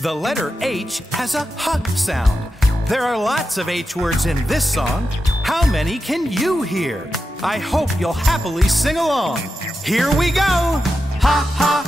The letter H has a huck sound. There are lots of H words in this song. How many can you hear? I hope you'll happily sing along. Here we go! Ha ha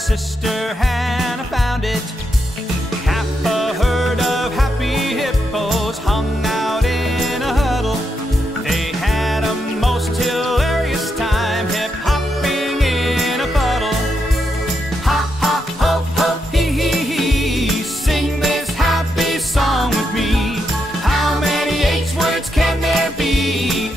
sister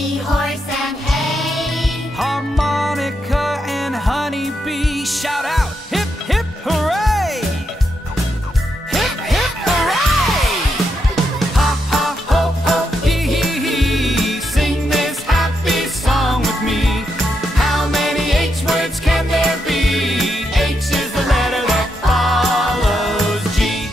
Crazy horse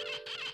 Ha ha ha!